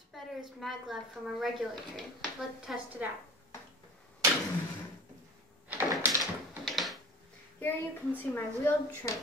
much better is maglev from a regular train? Let's test it out. Here you can see my wheeled train,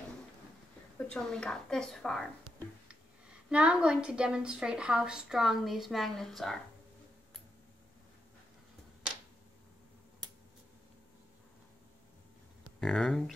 which only got this far. Now I'm going to demonstrate how strong these magnets are. And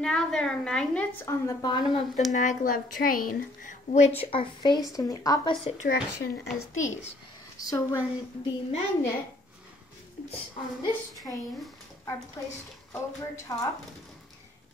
Now there are magnets on the bottom of the maglev train, which are faced in the opposite direction as these. So when the magnets on this train are placed over top,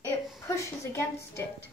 it pushes against it.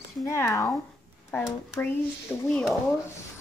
So now, if I raise the wheels,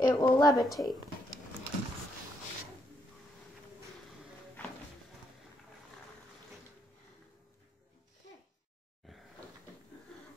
it will levitate.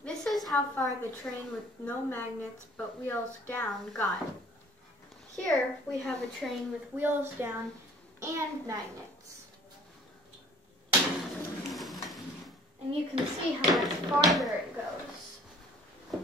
This is how far the train with no magnets but wheels down got. Here we have a train with wheels down and magnets. And you can see how much farther it goes.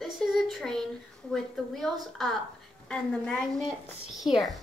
This is a train with the wheels up and the magnets here.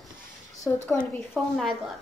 So it's going to be full maglev.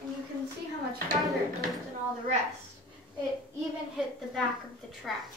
And you can see how much farther it goes than all the rest. It even hit the back of the track.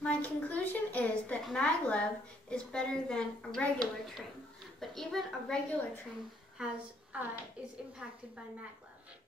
My conclusion is that maglev is better than a regular train, but even a regular train has uh, is impacted by maglev.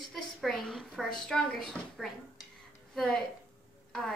The spring for a stronger spring. The uh,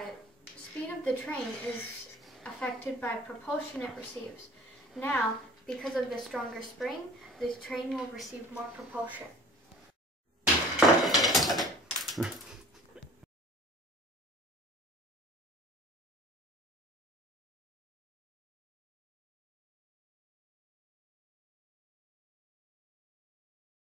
speed of the train is affected by propulsion it receives. Now, because of the stronger spring, the train will receive more propulsion.